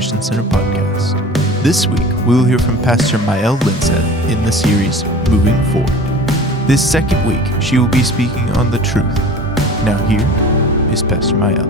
Christian Center podcast. This week, we will hear from Pastor Mael Linseth in the series Moving Forward. This second week, she will be speaking on the truth. Now, here is Pastor Mael.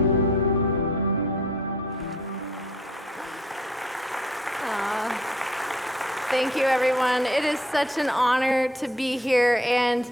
Ah, thank you, everyone. It is such an honor to be here, and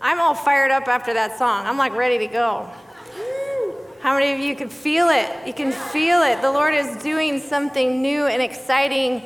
I'm all fired up after that song. I'm like ready to go. How many of you can feel it? You can feel it. The Lord is doing something new and exciting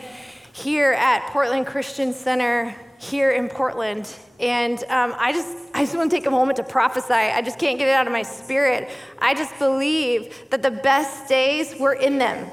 here at Portland Christian Center here in Portland. And um, I just, I just want to take a moment to prophesy. I just can't get it out of my spirit. I just believe that the best days were in them.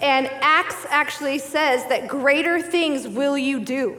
And Acts actually says that greater things will you do.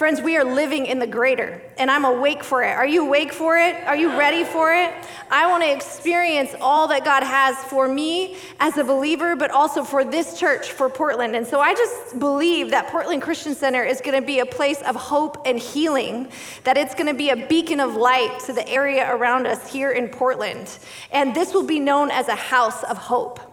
Friends, we are living in the greater, and I'm awake for it. Are you awake for it? Are you ready for it? I want to experience all that God has for me as a believer, but also for this church, for Portland. And so I just believe that Portland Christian Center is going to be a place of hope and healing, that it's going to be a beacon of light to the area around us here in Portland. And this will be known as a house of hope.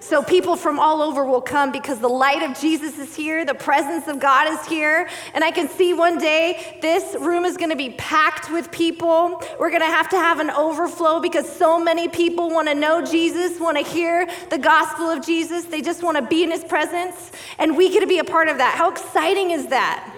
So people from all over will come because the light of Jesus is here, the presence of God is here, and I can see one day this room is going to be packed with people. We're going to have to have an overflow because so many people want to know Jesus, want to hear the gospel of Jesus. They just want to be in his presence, and we get to be a part of that. How exciting is that?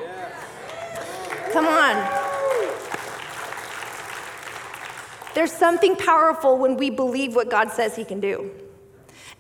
Come on. There's something powerful when we believe what God says he can do.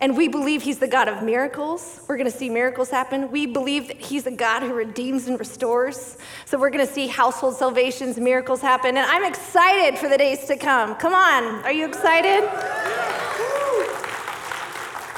And we believe he's the God of miracles. We're going to see miracles happen. We believe that he's a God who redeems and restores. So we're going to see household salvations, miracles happen. And I'm excited for the days to come. Come on. Are you excited?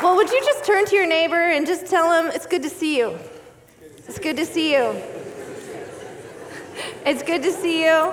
Well, would you just turn to your neighbor and just tell him it's good to see you? It's good to see you. It's good to see you.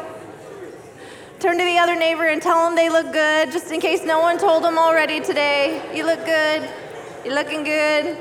Turn to the other neighbor and tell them they look good, just in case no one told them already today. You look good. You're looking good.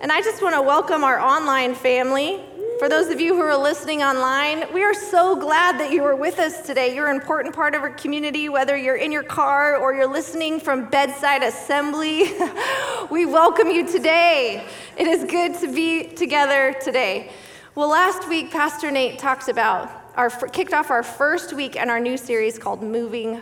And I just want to welcome our online family. For those of you who are listening online, we are so glad that you are with us today. You're an important part of our community, whether you're in your car or you're listening from bedside assembly. we welcome you today. It is good to be together today. Well, last week, Pastor Nate talked about our, kicked off our first week in our new series called Moving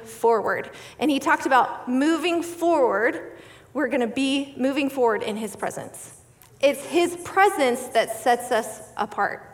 Forward. And he talked about moving forward, we're going to be moving forward in his presence. It's his presence that sets us apart.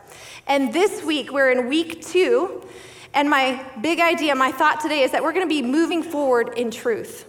And this week, we're in week two. And my big idea, my thought today is that we're going to be moving forward in truth.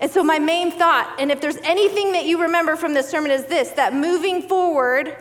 And so, my main thought, and if there's anything that you remember from this sermon, is this that moving forward,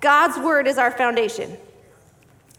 God's word is our foundation.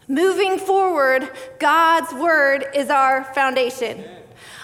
Moving forward, God's word is our foundation.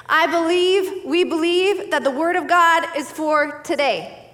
I believe, we believe that the word of God is for today.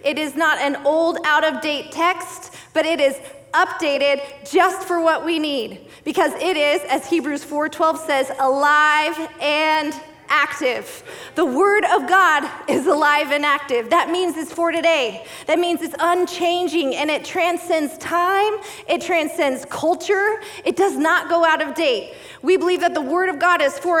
It is not an old, out of date text, but it is updated just for what we need because it is as Hebrews 4:12 says alive and active. The Word of God is alive and active. That means it's for today. That means it's unchanging and it transcends time, it transcends culture, it does not go out of date. We believe that the Word of God is for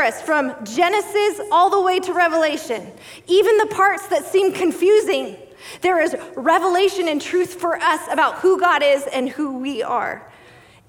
us from Genesis all the way to Revelation, even the parts that seem confusing. There is revelation and truth for us about who God is and who we are.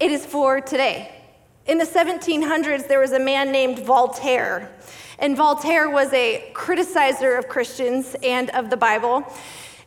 It is for today. In the 1700s, there was a man named Voltaire. And Voltaire was a criticizer of Christians and of the Bible.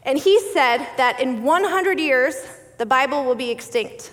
And he said that in 100 years, the Bible will be extinct.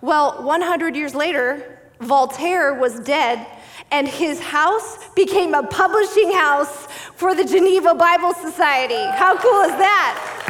Well, 100 years later, Voltaire was dead, and his house became a publishing house for the Geneva Bible Society. How cool is that?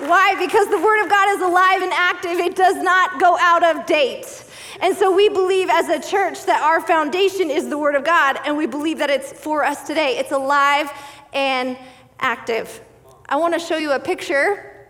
Why? Because the Word of God is alive and active, it does not go out of date. And so we believe as a church that our foundation is the Word of God, and we believe that it's for us today. It's alive and active. I want to show you a picture.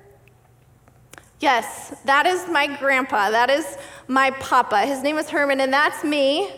Yes, that is my grandpa. That is my papa. His name is Herman, and that's me.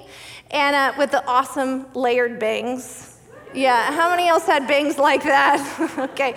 Uh, with the awesome layered bangs. Yeah, how many else had bangs like that? okay.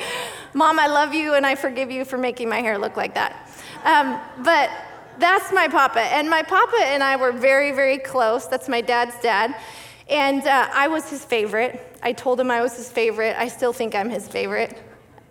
Mom, I love you, and I forgive you for making my hair look like that. Um, but that's my papa. And my papa and I were very, very close. That's my dad's dad. And uh, I was his favorite. I told him I was his favorite. I still think I'm his favorite.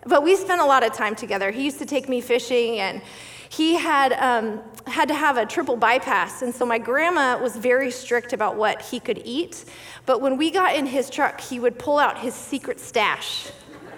But we spent a lot of time together. He used to take me fishing, and he had, um, had to have a triple bypass. And so my grandma was very strict about what he could eat. But when we got in his truck, he would pull out his secret stash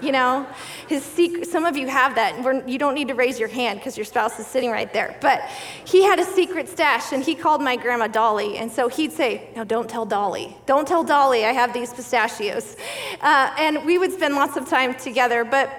you know? His secret some of you have that. We're, you don't need to raise your hand because your spouse is sitting right there. But he had a secret stash and he called my grandma dolly. And so he'd say no don't tell dolly. Don't tell dolly i have these pistachios. Uh, and we would spend lots of time together. But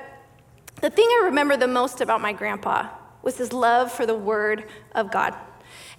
the thing i remember the most about my grandpa was his love for the word of god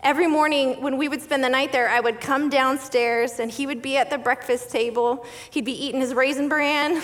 Every morning when we would spend the night there, I would come downstairs and he would be at the breakfast table. He'd be eating his raisin bran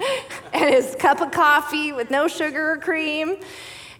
and his cup of coffee with no sugar or cream,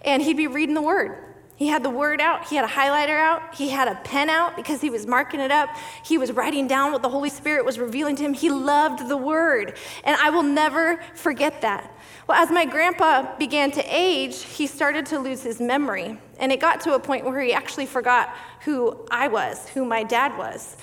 and he'd be reading the word. He had the word out, he had a highlighter out, he had a pen out because he was marking it up. He was writing down what the Holy Spirit was revealing to him. He loved the word, and I will never forget that. Well, as my grandpa began to age, he started to lose his memory. And it got to a point where he actually forgot who I was, who my dad was.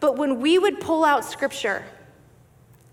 But when we would pull out scripture,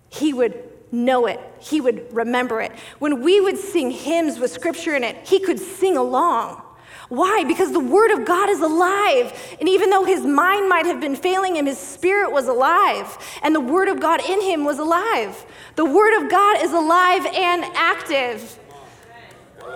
he would know it, he would remember it. When we would sing hymns with scripture in it, he could sing along. Why? Because the Word of God is alive. And even though his mind might have been failing him, his spirit was alive. And the Word of God in him was alive. The Word of God is alive and active.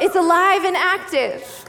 It's alive and active.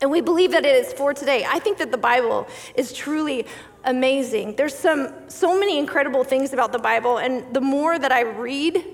And we believe that it is for today. I think that the Bible is truly amazing. There's some so many incredible things about the Bible, and the more that I read,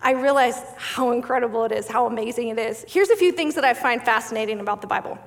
I realize how incredible it is, how amazing it is. Here's a few things that I find fascinating about the Bible.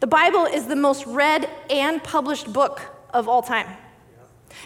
The Bible is the most read and published book of all time.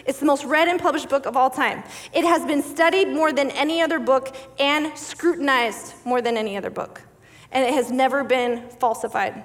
It's the most read and published book of all time. It has been studied more than any other book and scrutinized more than any other book. And it has never been falsified.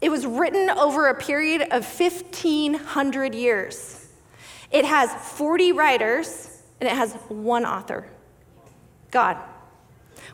It was written over a period of 1,500 years. It has 40 writers and it has one author. God.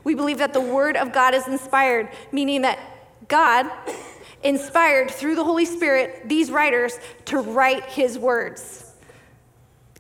We believe that the Word of God is inspired, meaning that God inspired through the Holy Spirit these writers to write His words.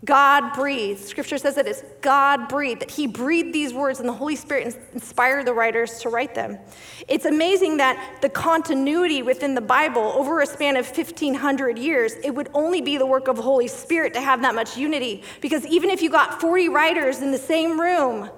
God breathed. Scripture says that it's God breathed, that He breathed these words and the Holy Spirit inspired the writers to write them. It's amazing that the continuity within the Bible over a span of 1,500 years, it would only be the work of the Holy Spirit to have that much unity. Because even if you got 40 writers in the same room,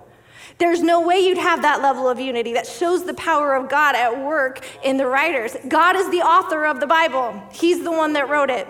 there's no way you'd have that level of unity that shows the power of God at work in the writers. God is the author of the Bible, He's the one that wrote it.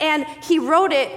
And He wrote it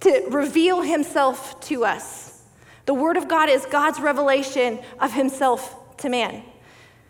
to reveal Himself to us. The Word of God is God's revelation of Himself to man.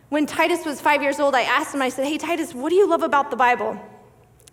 When Titus was five years old, I asked him, I said, Hey, Titus, what do you love about the Bible?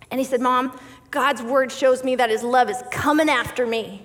And he said, Mom, God's Word shows me that His love is coming after me.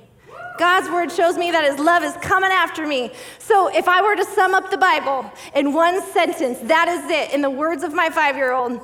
God's word shows me that his love is coming after me. So if I were to sum up the Bible in one sentence, that is it, in the words of my five year old.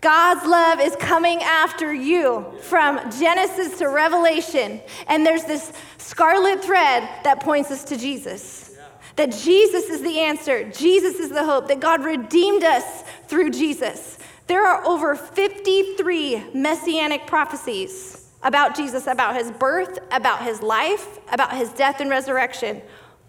God's love is coming after you from Genesis to Revelation. And there's this scarlet thread that points us to Jesus. That Jesus is the answer, Jesus is the hope, that God redeemed us through Jesus. There are over 53 messianic prophecies about Jesus, about his birth, about his life, about his death and resurrection,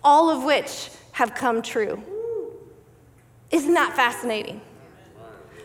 all of which have come true. Isn't that fascinating?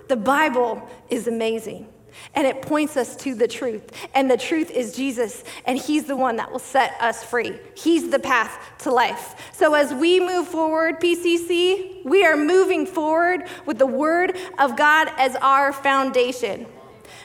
The Bible is amazing. And it points us to the truth. And the truth is Jesus, and He's the one that will set us free. He's the path to life. So as we move forward, PCC, we are moving forward with the Word of God as our foundation.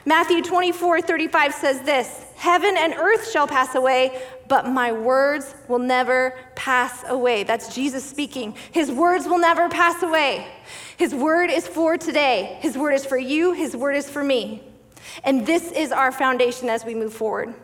Matthew 24, 35 says this Heaven and earth shall pass away, but my words will never pass away. That's Jesus speaking. His words will never pass away. His word is for today. His word is for you. His word is for me. And this is our foundation as we move forward.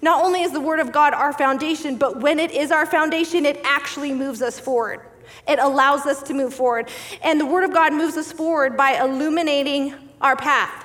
Not only is the word of God our foundation, but when it is our foundation, it actually moves us forward. It allows us to move forward. And the word of God moves us forward by illuminating our path.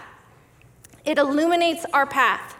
It illuminates our path.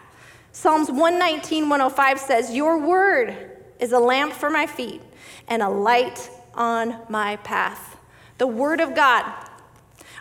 Psalms 119, 105 says, Your word is a lamp for my feet and a light on my path. The word of God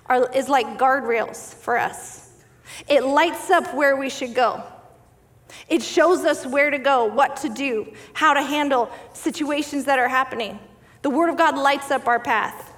are, is like guardrails for us, it lights up where we should go. It shows us where to go, what to do, how to handle situations that are happening. The Word of God lights up our path.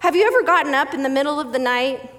Have you ever gotten up in the middle of the night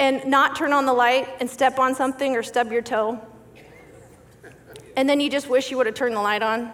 and not turn on the light and step on something or stub your toe? And then you just wish you would have turned the light on?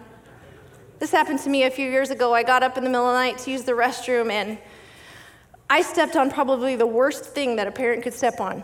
This happened to me a few years ago. I got up in the middle of the night to use the restroom and I stepped on probably the worst thing that a parent could step on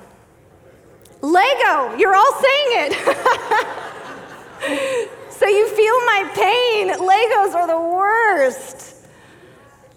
Lego. You're all saying it. so you feel my pain. Legos are the worst.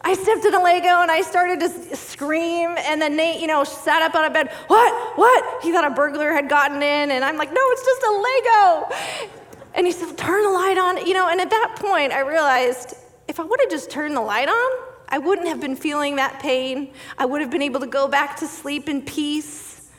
I stepped in a Lego and I started to scream, and then Nate, you know, sat up on a bed. What? What? He thought a burglar had gotten in, and I'm like, no, it's just a Lego. And he said, turn the light on. You know, and at that point, I realized if I would have just turned the light on, I wouldn't have been feeling that pain. I would have been able to go back to sleep in peace.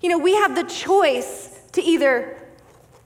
You know, we have the choice to either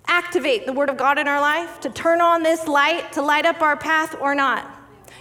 activate the Word of God in our life, to turn on this light, to light up our path, or not.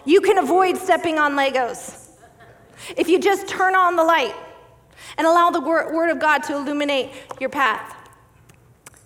You can avoid stepping on Legos if you just turn on the light and allow the Word of God to illuminate your path.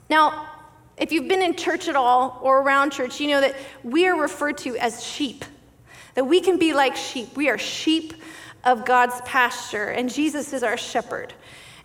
Now, if you've been in church at all or around church, you know that we are referred to as sheep that we can be like sheep. We are sheep of God's pasture, and Jesus is our shepherd.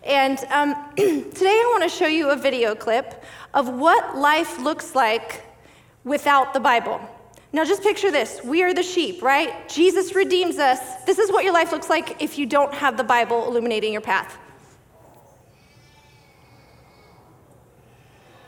And um, today I want to show you a video clip of what life looks like without the Bible. Now, just picture this. We are the sheep, right? Jesus redeems us. This is what your life looks like if you don't have the Bible illuminating your path.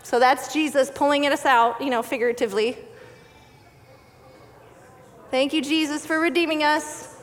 So that's Jesus pulling us out, you know, figuratively. Thank you, Jesus, for redeeming us.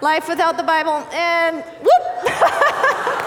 Life without the Bible. And whoop!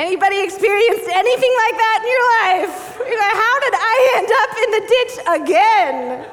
Anybody experienced anything like that in your life? You're like, how did I end up in the ditch again?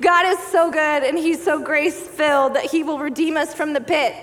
God is so good and He's so grace filled that He will redeem us from the pit.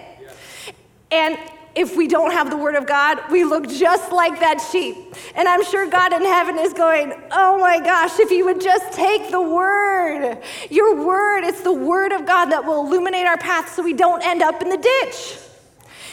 And if we don't have the word of God, we look just like that sheep. And I'm sure God in heaven is going, Oh my gosh, if you would just take the word, your word, it's the word of God that will illuminate our path so we don't end up in the ditch.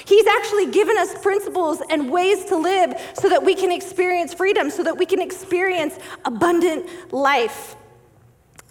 He's actually given us principles and ways to live so that we can experience freedom, so that we can experience abundant life.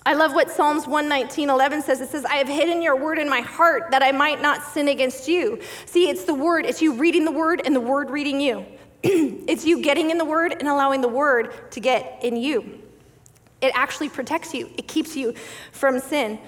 I love what Psalms 119, 11 says. It says, I have hidden your word in my heart that I might not sin against you. See, it's the word, it's you reading the word and the word reading you. it's you getting in the word and allowing the word to get in you. It actually protects you, it keeps you from sin.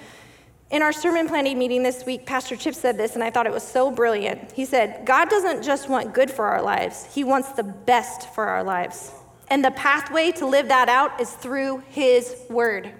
In our sermon planning meeting this week, Pastor Chip said this, and I thought it was so brilliant. He said, God doesn't just want good for our lives, He wants the best for our lives. And the pathway to live that out is through His word.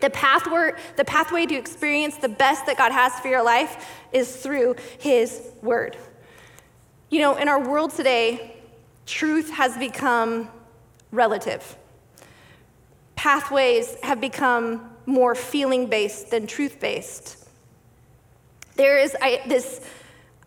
The pathway, the pathway to experience the best that God has for your life is through His Word. You know, in our world today, truth has become relative. Pathways have become more feeling based than truth based. There is this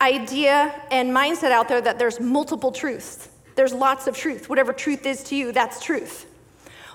idea and mindset out there that there's multiple truths. There's lots of truth. Whatever truth is to you, that's truth.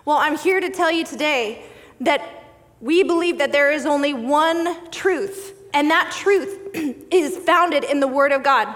Well, I'm here to tell you today that we believe that there is only one truth, and that truth is founded in the Word of God.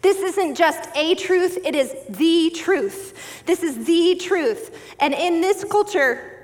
This isn't just a truth, it is the truth. This is the truth. And in this culture,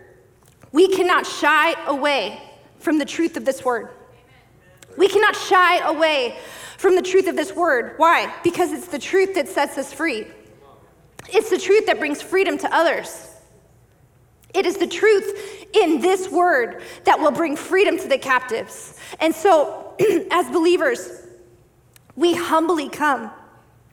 we cannot shy away from the truth of this word. We cannot shy away from the truth of this word. Why? Because it's the truth that sets us free. It's the truth that brings freedom to others. It is the truth in this word that will bring freedom to the captives. And so, as believers, we humbly come.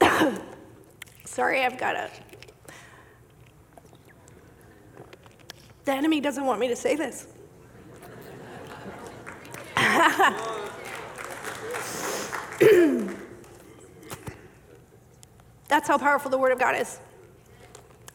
Sorry, I've got a. The enemy doesn't want me to say this. That's how powerful the Word of God is.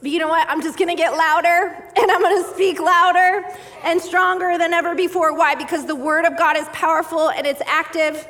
But you know what? I'm just gonna get louder and I'm gonna speak louder and stronger than ever before. Why? Because the Word of God is powerful and it's active.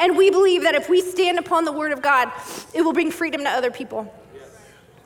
And we believe that if we stand upon the Word of God, it will bring freedom to other people.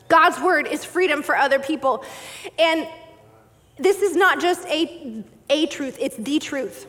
God's Word is freedom for other people. And this is not just a, a truth, it's the truth.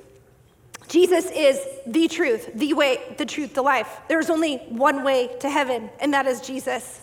Jesus is the truth, the way, the truth, the life. There's only one way to heaven, and that is Jesus.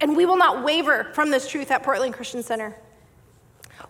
And we will not waver from this truth at Portland Christian Center.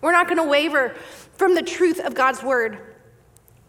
We're not going to waver from the truth of God's word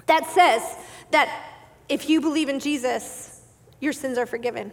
that says that if you believe in Jesus, your sins are forgiven.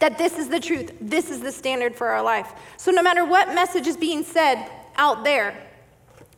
That this is the truth, this is the standard for our life. So, no matter what message is being said out there,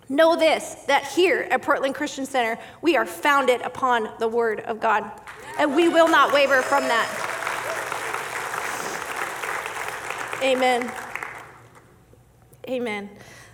know this that here at Portland Christian Center, we are founded upon the Word of God. And we will not waver from that. Amen. Amen.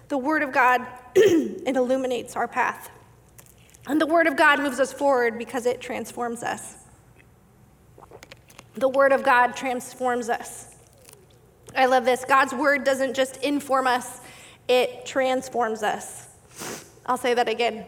The Word of God, it illuminates our path. And the Word of God moves us forward because it transforms us. The Word of God transforms us. I love this. God's Word doesn't just inform us, it transforms us. I'll say that again.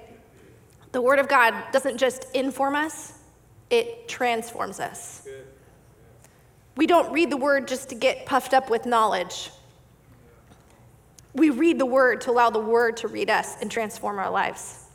The Word of God doesn't just inform us, it transforms us. We don't read the Word just to get puffed up with knowledge. We read the Word to allow the Word to read us and transform our lives.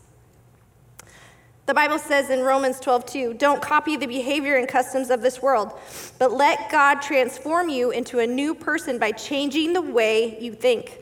The Bible says in Romans 12, 2, don't copy the behavior and customs of this world, but let God transform you into a new person by changing the way you think.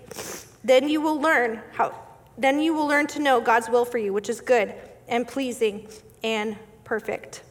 Then you will learn how then you will learn to know God's will for you, which is good and pleasing and perfect.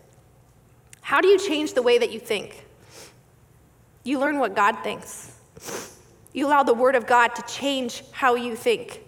How do you change the way that you think? You learn what God thinks. You allow the Word of God to change how you think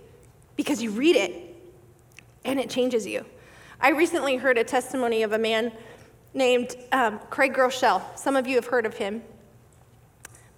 because you read it and it changes you. I recently heard a testimony of a man named um, Craig Groeschel. Some of you have heard of him.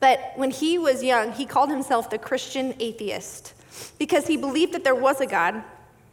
But when he was young, he called himself the Christian atheist because he believed that there was a God,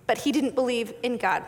but he didn't believe in God.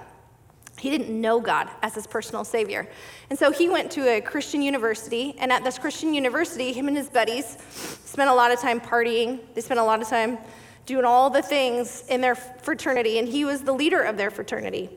He didn't know God as his personal savior. And so he went to a Christian university, and at this Christian university, him and his buddies spent a lot of time partying. They spent a lot of time doing all the things in their fraternity, and he was the leader of their fraternity.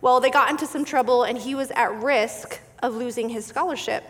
Well, they got into some trouble, and he was at risk of losing his scholarship.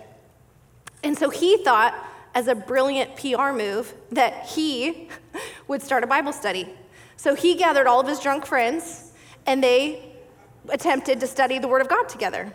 And so he thought, as a brilliant PR move, that he would start a Bible study. So he gathered all of his drunk friends, and they attempted to study the Word of God together.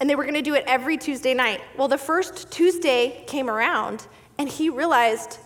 And they were going to do it every Tuesday night. Well, the first Tuesday came around, and he realized,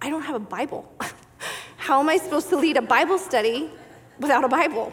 I don't have a Bible. How am I supposed to lead a Bible study without a Bible?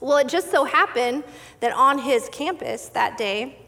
Well, it just so happened that on his campus that day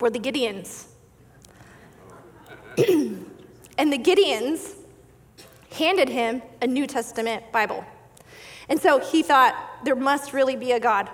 were the Gideons. And the Gideons handed him a New Testament Bible. And so he thought, there must really be a God.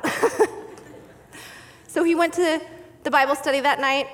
so he went to the Bible study that night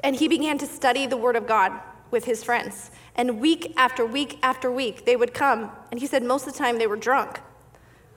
and he began to study the Word of God with his friends. And week after week after week, they would come. And he said most of the time they were drunk,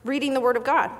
reading the Word of God.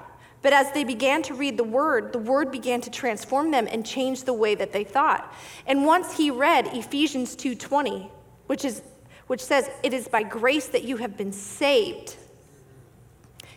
But as they began to read the Word, the Word began to transform them and change the way that they thought. And once he read Ephesians 2:20, which is which says, "It is by grace that you have been saved."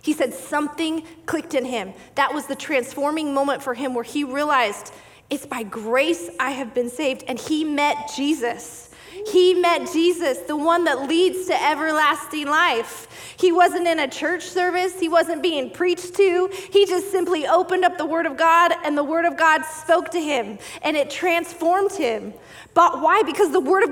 He said something clicked in him. That was the transforming moment for him where he realized it's by grace I have been saved. And he met Jesus. He met Jesus, the one that leads to everlasting life. He wasn't in a church service, he wasn't being preached to. He just simply opened up the Word of God, and the Word of God spoke to him, and it transformed him. But why? Because the Word of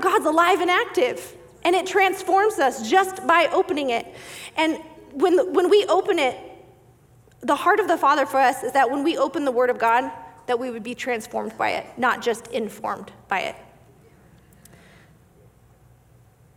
God's alive and active, and it transforms us just by opening it. And when, when we open it, the heart of the Father for us is that when we open the Word of God, that we would be transformed by it, not just informed by it.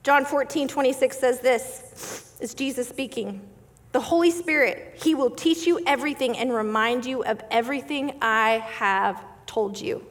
John 14, 26 says this is Jesus speaking. The Holy Spirit, He will teach you everything and remind you of everything I have told you.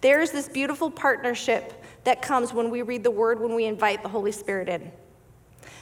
There is this beautiful partnership that comes when we read the Word, when we invite the Holy Spirit in.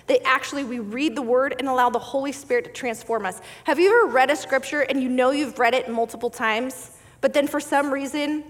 They actually, we read the word and allow the Holy Spirit to transform us. Have you ever read a scripture and you know you've read it multiple times, but then for some reason,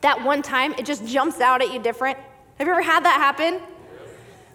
that one time it just jumps out at you different? Have you ever had that happen?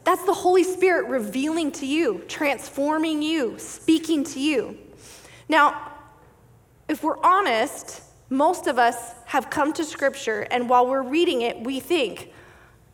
That's the Holy Spirit revealing to you, transforming you, speaking to you. Now, if we're honest, most of us have come to Scripture, and while we're reading it, we think,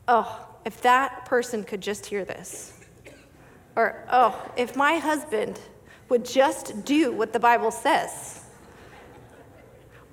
oh, if that person could just hear this. Or, oh, if my husband would just do what the Bible says.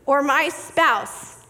Or my spouse.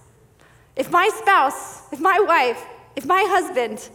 If my spouse, if my wife, if my husband,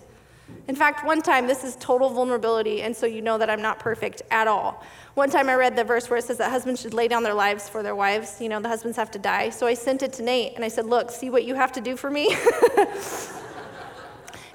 in fact, one time, this is total vulnerability, and so you know that I'm not perfect at all. One time I read the verse where it says that husbands should lay down their lives for their wives. You know, the husbands have to die. So I sent it to Nate and I said, Look, see what you have to do for me?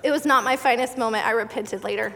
it was not my finest moment. I repented later.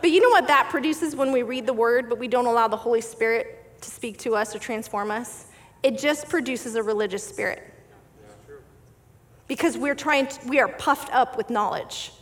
But you know what that produces when we read the word, but we don't allow the Holy Spirit to speak to us or transform us? It just produces a religious spirit. Because we're trying to, we are puffed up with knowledge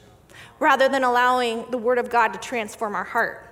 rather than allowing the word of God to transform our heart.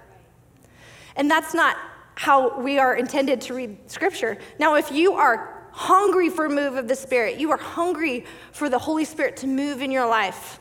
And that's not how we are intended to read scripture. Now, if you are hungry for a move of the Spirit, you are hungry for the Holy Spirit to move in your life,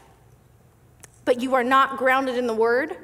but you are not grounded in the word,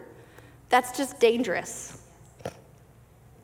that's just dangerous.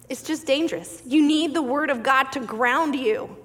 It's just dangerous. You need the word of God to ground you.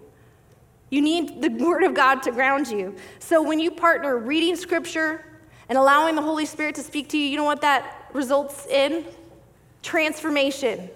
You need the word of God to ground you. So when you partner reading scripture and allowing the Holy Spirit to speak to you, you know what that results in? Transformation.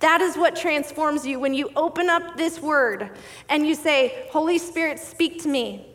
That is what transforms you when you open up this word and you say, Holy Spirit, speak to me.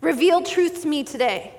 Reveal truth to me today.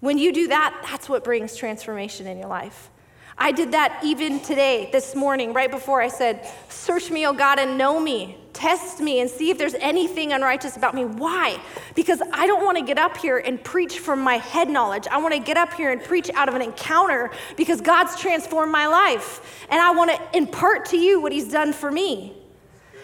When you do that, that's what brings transformation in your life. I did that even today, this morning, right before I said, Search me, O God, and know me. Test me and see if there's anything unrighteous about me. Why? Because I don't want to get up here and preach from my head knowledge. I want to get up here and preach out of an encounter because God's transformed my life. And I want to impart to you what He's done for me.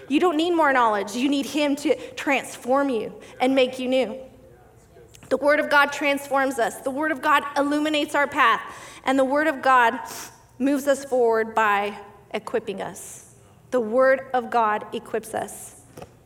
You don't need more knowledge, you need Him to transform you and make you new. The Word of God transforms us, the Word of God illuminates our path. And the Word of God moves us forward by equipping us. The Word of God equips us.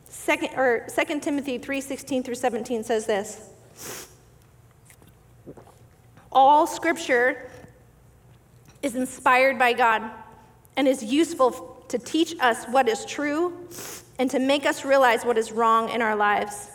Second, or 2 Timothy 3 16 through 17 says this All scripture is inspired by God and is useful to teach us what is true and to make us realize what is wrong in our lives.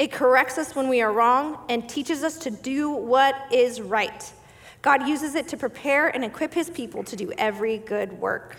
It corrects us when we are wrong and teaches us to do what is right. God uses it to prepare and equip his people to do every good work.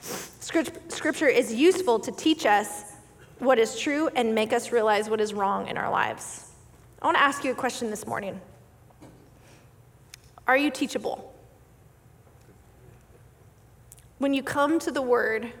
Scripture is useful to teach us what is true and make us realize what is wrong in our lives. I want to ask you a question this morning Are you teachable? When you come to the Word,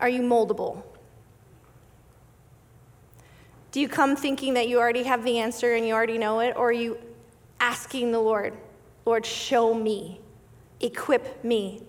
are you moldable? Do you come thinking that you already have the answer and you already know it, or are you asking the Lord, Lord, show me, equip me.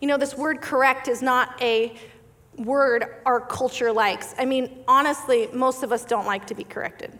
You know, this word correct is not a word our culture likes. I mean, honestly, most of us don't like to be corrected,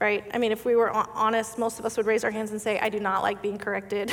right? I mean, if we were honest, most of us would raise our hands and say, I do not like being corrected,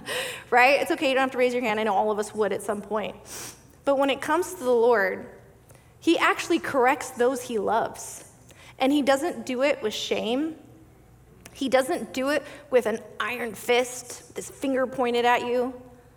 right? It's okay, you don't have to raise your hand. I know all of us would at some point. But when it comes to the Lord, He actually corrects those He loves. And He doesn't do it with shame. He doesn't do it with an iron fist, this finger pointed at you.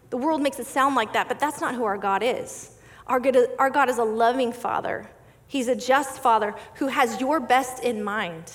The world makes it sound like that, but that's not who our God is. Our God, is a loving Father. He's a just Father who has your best in mind.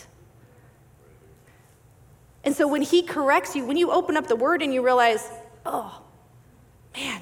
And so when He corrects you, when you open up the Word and you realize, oh, man,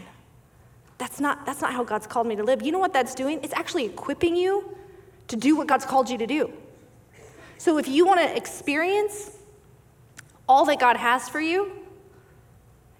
that's not, that's not how God's called me to live, you know what that's doing? It's actually equipping you to do what God's called you to do. So if you want to experience all that God has for you,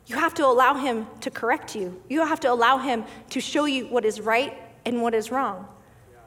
you have to allow Him to correct you. You have to allow Him to show you what is right and what is wrong.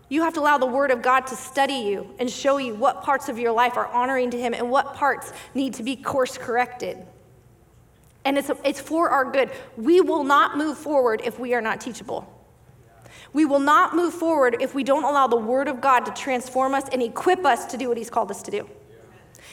You have to allow the Word of God to study you and show you what parts of your life are honoring to Him and what parts need to be course corrected. And it's, it's for our good. We will not move forward if we are not teachable. We will not move forward if we don't allow the Word of God to transform us and equip us to do what He's called us to do.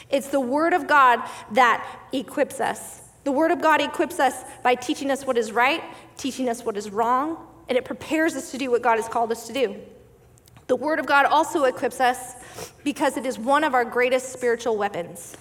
It's the Word of God that equips us. The Word of God equips us by teaching us what is right, teaching us what is wrong, and it prepares us to do what God has called us to do. The Word of God also equips us because it is one of our greatest spiritual weapons.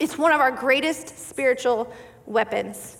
It's one of our greatest spiritual weapons.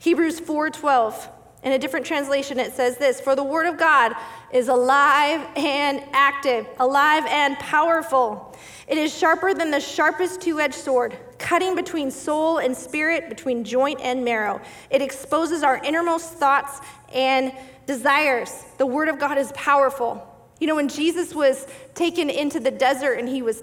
Hebrews 4:12 in a different translation, it says this For the word of God is alive and active, alive and powerful. It is sharper than the sharpest two edged sword, cutting between soul and spirit, between joint and marrow. It exposes our innermost thoughts and desires. The Word of God is powerful. You know, when Jesus was taken into the desert and he was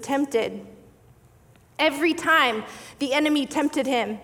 tempted, every time the enemy tempted him,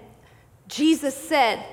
Jesus said,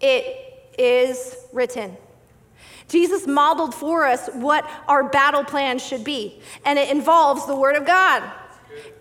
It is written. Jesus modeled for us what our battle plan should be, and it involves the Word of God.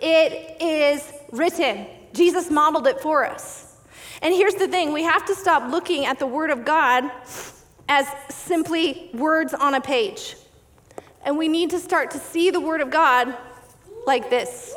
It is written. Jesus modeled it for us. And here's the thing we have to stop looking at the Word of God as simply words on a page. And we need to start to see the Word of God like this.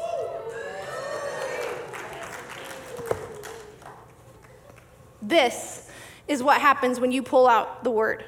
This is what happens when you pull out the Word.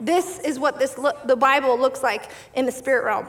This is what this lo- the Bible looks like in the spirit realm.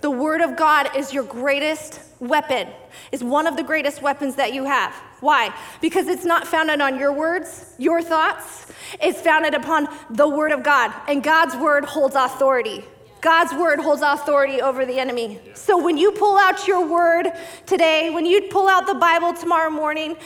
The Word of God is your greatest weapon, is one of the greatest weapons that you have. Why? Because it's not founded on your words, your thoughts. It's founded upon the Word of God, and God's Word holds authority. God's word holds authority over the enemy. So when you pull out your word today, when you pull out the Bible tomorrow morning,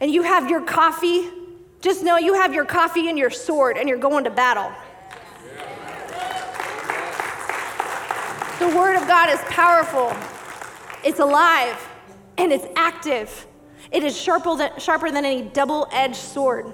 and you have your coffee, just know you have your coffee and your sword, and you're going to battle. The Word of God is powerful, it's alive, and it's active. It is sharper than, sharper than any double edged sword.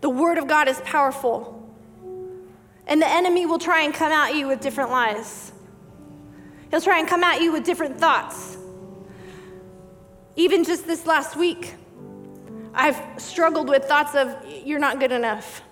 The Word of God is powerful. And the enemy will try and come at you with different lies. He'll try and come at you with different thoughts. Even just this last week, I've struggled with thoughts of, you're not good enough.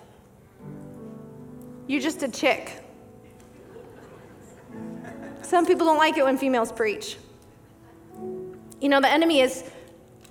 You're just a chick. Some people don't like it when females preach. You know, the enemy has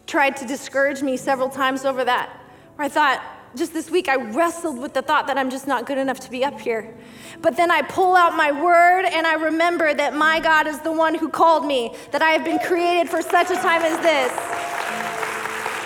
tried to discourage me several times over that. Where I thought, just this week, I wrestled with the thought that I'm just not good enough to be up here. But then I pull out my word and I remember that my God is the one who called me, that I have been created for such a time as this.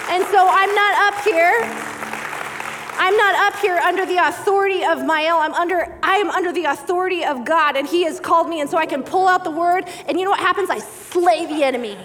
And so I'm not up here I'm not up here under the authority of Mael. I'm under, I am under the authority of God, and He has called me, and so I can pull out the word, and you know what happens? I slay the enemy.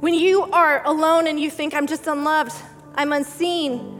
When you are alone and you think, I'm just unloved, I'm unseen,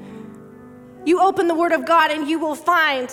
you open the Word of God and you will find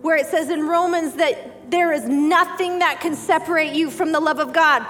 where it says in Romans that there is nothing that can separate you from the love of God.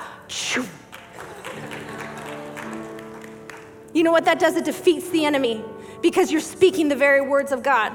You know what that does? It defeats the enemy because you're speaking the very words of God.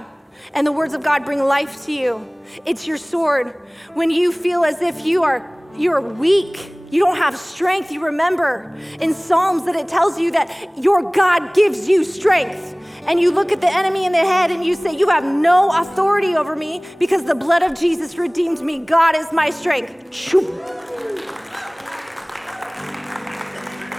And the words of God bring life to you. It's your sword. When you feel as if you are you're weak, you don't have strength, you remember in Psalms that it tells you that your God gives you strength. And you look at the enemy in the head and you say, You have no authority over me because the blood of Jesus redeemed me. God is my strength.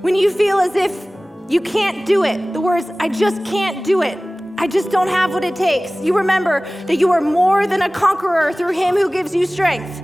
When you feel as if you can't do it, the words, I just can't do it. I just don't have what it takes. You remember that you are more than a conqueror through him who gives you strength.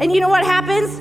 And you know what happens?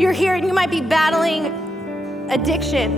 You're here and you might be battling addiction.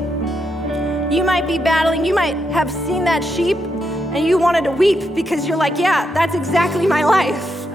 You might be battling, you might have seen that sheep and you wanted to weep because you're like, yeah, that's exactly my life.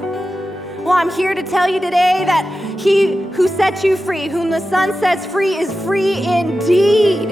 Well, I'm here to tell you today that he who sets you free, whom the Son sets free, is free indeed.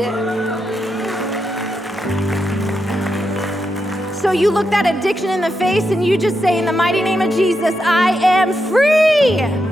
So you look that addiction in the face and you just say, In the mighty name of Jesus, I am free.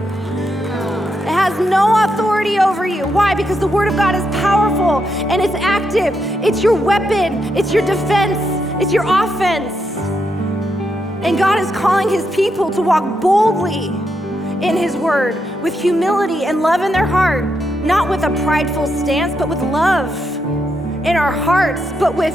It has no authority over you. Why? Because the Word of God is powerful and it's active. It's your weapon, it's your defense, it's your offense. And God is calling His people to walk boldly in His Word with humility and love in their heart, not with a prideful stance, but with love in our hearts, but with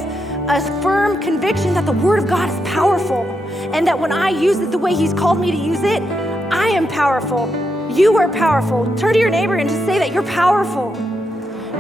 a firm conviction that the Word of God is powerful and that when I use it the way He's called me to use it, I am powerful. You are powerful. Turn to your neighbor and just say that you're powerful.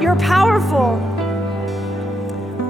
You're powerful.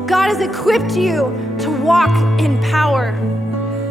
God has equipped you to walk in power.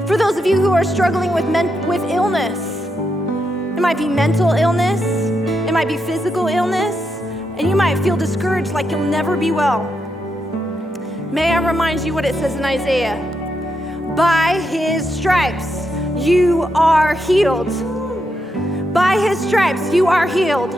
For those of you who are struggling with, men- with illness, it might be mental illness, it might be physical illness, and you might feel discouraged like you'll never be well. May I remind you what it says in Isaiah? By his stripes, you are healed. By his stripes, you are healed.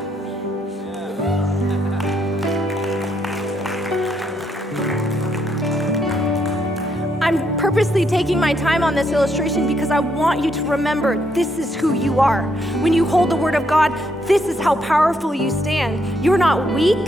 I'm purposely taking my time on this illustration because I want you to remember this is who you are. When you hold the Word of God, this is how powerful you stand. You're not weak,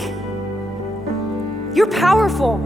you're powerful.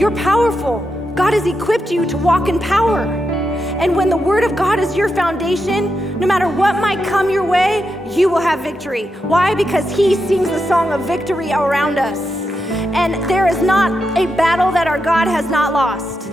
You're powerful. God has equipped you to walk in power. And when the Word of God is your foundation, no matter what might come your way, you will have victory. Why? Because He sings the song of victory around us. And there is not a battle that our God has not lost.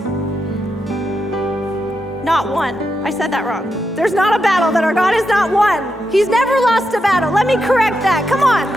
Not one. I said that wrong. There's not a battle that our God has not won. He's never lost a battle. Let me correct that. Come on.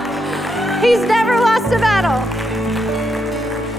He's never lost a battle.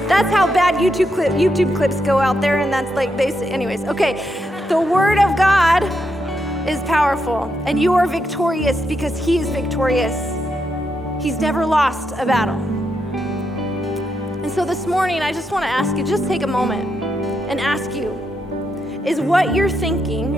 That's how bad YouTube clip YouTube clips go out there, and that's like they. Anyways, okay. The Word of God is powerful, and you are victorious because He is victorious. He's never lost a battle. And so this morning, I just want to ask you, just take a moment and ask you is what you're thinking,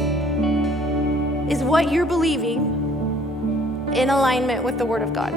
is what you're believing in alignment with the Word of God?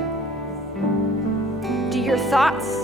Do your thoughts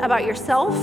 about yourself,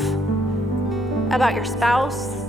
about your spouse,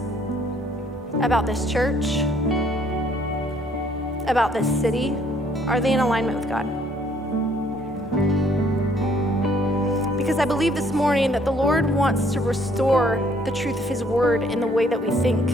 about this church, about this city, are they in alignment with God? Because I believe this morning that the Lord wants to restore the truth of His Word in the way that we think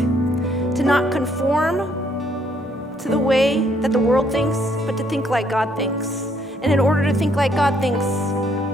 to not conform to the way that the world thinks, but to think like God thinks. And in order to think like God thinks,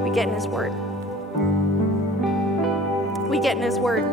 we get in His Word. We get in His Word.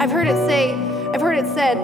I've heard it say, I've heard it said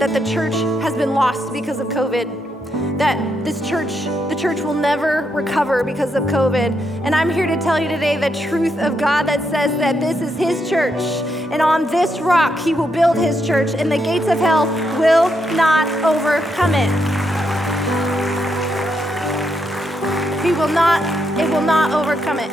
that the church has been lost because of COVID that this church, the church will never recover because of COVID. And I'm here to tell you today the truth of God that says that this is His church. And on this rock, He will build His church, and the gates of hell will not overcome it. He will not, it will not overcome it.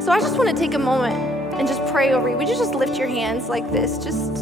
So I just want to take a moment and just pray over you. Would you just lift your hands like this? Just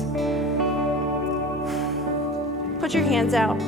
put your hands out.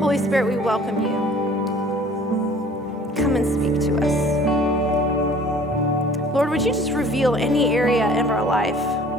Holy Spirit, we welcome you. Come and speak to us. Lord, would you just reveal any area of our life,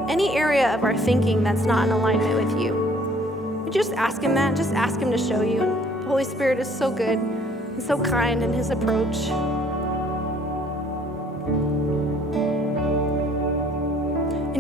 any area of our thinking that's not in alignment with you? Would you just ask Him that? Just ask Him to show you. The Holy Spirit is so good and so kind in His approach.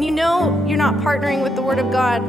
And you know you're not partnering with the Word of God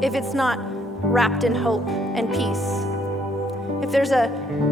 if it's not wrapped in hope and peace. If there's a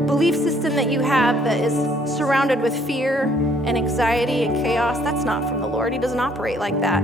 belief system that you have that is surrounded with fear and anxiety and chaos, that's not from the Lord. He doesn't operate like that.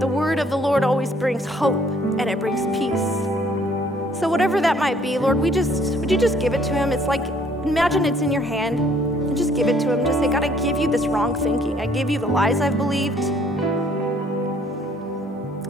The word of the Lord always brings hope and it brings peace. So whatever that might be, Lord, we just would you just give it to him? It's like imagine it's in your hand and just give it to him. Just say, God, I give you this wrong thinking. I give you the lies I've believed.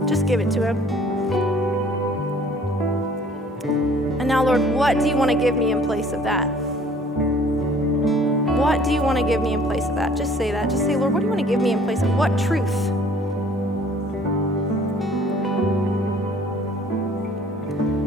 Just give it to him. And now, Lord, what do you want to give me in place of that? What do you want to give me in place of that? Just say that. Just say, Lord, what do you want to give me in place of what truth?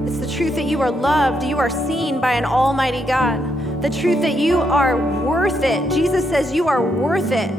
It's the truth that you are loved, you are seen by an almighty God. The truth that you are worth it. Jesus says you are worth it.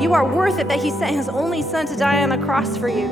You are worth it that He sent His only Son to die on the cross for you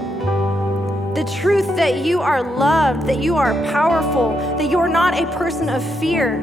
the truth that you are loved, that you are powerful, that you are not a person of fear,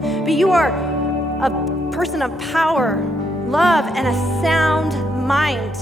but you are a person of power, love, and a sound mind.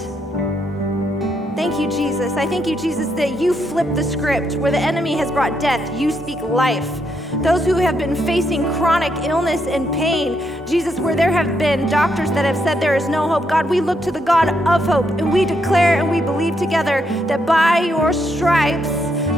Thank you, Jesus. I thank you, Jesus, that you flip the script. Where the enemy has brought death, you speak life. Those who have been facing chronic illness and pain, Jesus, where there have been doctors that have said there is no hope, God, we look to the God of hope and we declare and we believe together that by your stripes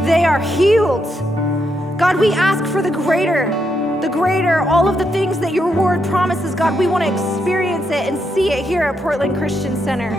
they are healed. God, we ask for the greater the greater, all of the things that your word promises, God, we want to experience it and see it here at Portland Christian Center.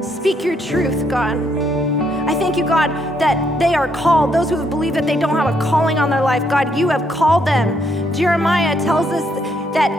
Speak your truth, God. Thank you, God, that they are called. Those who have believed that they don't have a calling on their life, God, you have called them. Jeremiah tells us that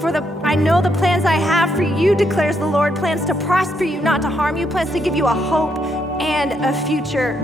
for the I know the plans I have for you, declares the Lord, plans to prosper you, not to harm you, plans to give you a hope and a future.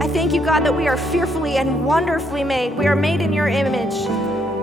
I thank you, God, that we are fearfully and wonderfully made. We are made in your image,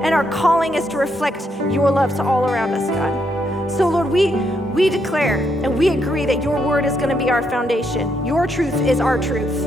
and our calling is to reflect your love to all around us, God. So, Lord, we we declare and we agree that your word is going to be our foundation. Your truth is our truth.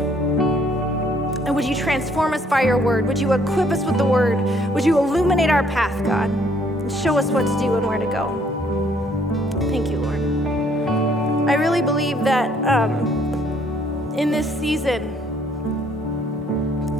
And would you transform us by your word? Would you equip us with the word? Would you illuminate our path, God? And show us what to do and where to go. Thank you, Lord. I really believe that um, in this season,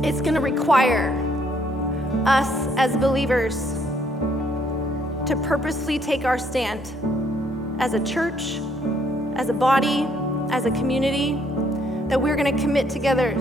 it's going to require us as believers to purposely take our stand as a church, as a body, as a community, that we're going to commit together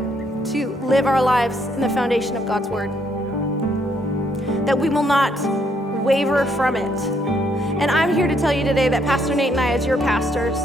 to live our lives in the foundation of God's Word. That we will not waver from it. And I'm here to tell you today that Pastor Nate and I, as your pastors,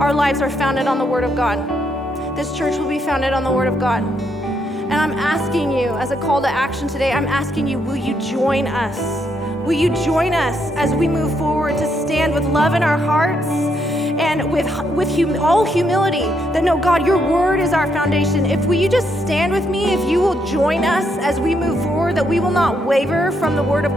our lives are founded on the Word of God. This church will be founded on the Word of God. And I'm asking you, as a call to action today, I'm asking you, will you join us? Will you join us as we move forward to stand with love in our hearts and with, with hum- all humility that no, God, your word is our foundation. If will you just stand with me, if you will join us as we move forward, that we will not waver from the word of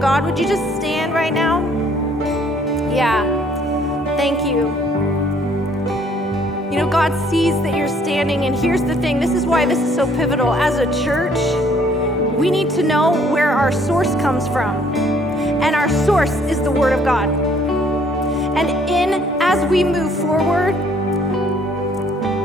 God, would you just stand right now? Yeah, thank you. You know, God sees that you're standing, and here's the thing this is why this is so pivotal. As a church, we need to know where our source comes from and our source is the Word of God. And in as we move forward,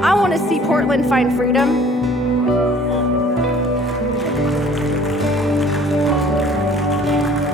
I want to see Portland find freedom.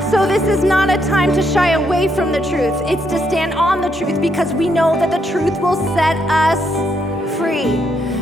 So, this is not a time to shy away from the truth. It's to stand on the truth because we know that the truth will set us free.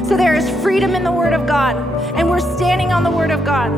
So, there is freedom in the Word of God, and we're standing on the Word of God.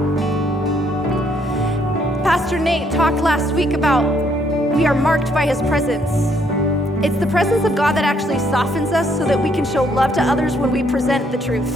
Pastor Nate talked last week about we are marked by his presence. It's the presence of God that actually softens us so that we can show love to others when we present the truth.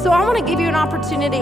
So I want to give you an opportunity.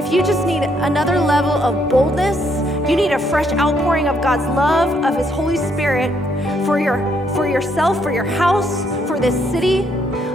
If you just need another level of boldness, you need a fresh outpouring of God's love, of his Holy Spirit for your for yourself, for your house, for this city.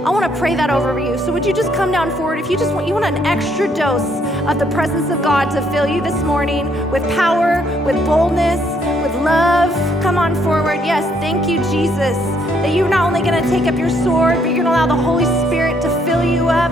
I want to pray that over you. So would you just come down forward if you just want you want an extra dose of the presence of God to fill you this morning with power, with boldness, with love. Come on forward. Yes, thank you Jesus that you're not only going to take up your sword, but you're going to allow the Holy Spirit to fill you up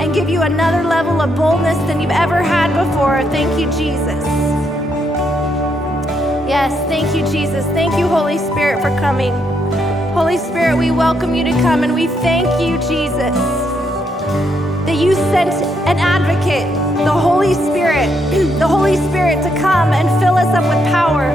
and give you another level of boldness than you've ever had before. Thank you Jesus. Yes, thank you Jesus. Thank you Holy Spirit for coming. Holy Spirit, we welcome you to come and we thank you, Jesus, that you sent an advocate, the Holy Spirit, the Holy Spirit to come and fill us up with power.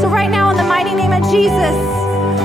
So, right now, in the mighty name of Jesus,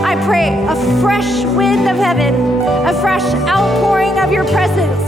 I pray a fresh wind of heaven, a fresh outpouring of your presence,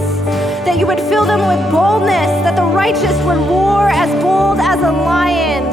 that you would fill them with boldness, that the righteous would roar as bold as a lion,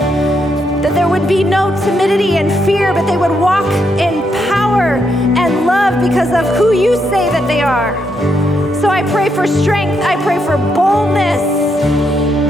that there would be no timidity and fear, but they would walk in power and love because of who you say that they are. I pray for strength. I pray for boldness.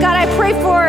God, I pray for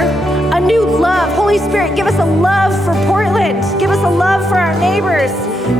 a new love. Holy Spirit, give us a love for Portland. Give us a love for our neighbors.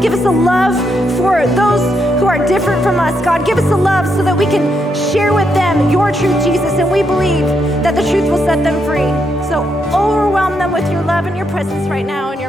Give us a love for those who are different from us. God, give us a love so that we can share with them your truth, Jesus. And we believe that the truth will set them free. So overwhelm them with your love and your presence right now in your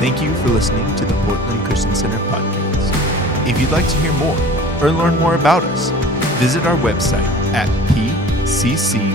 Thank you for listening to the Portland Christian Center podcast. If you'd like to hear more or learn more about us, visit our website at pcctoday.com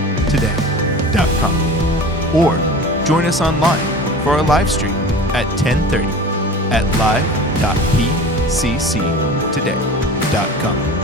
or join us online for our live stream at 10:30 at live.pcctoday.com.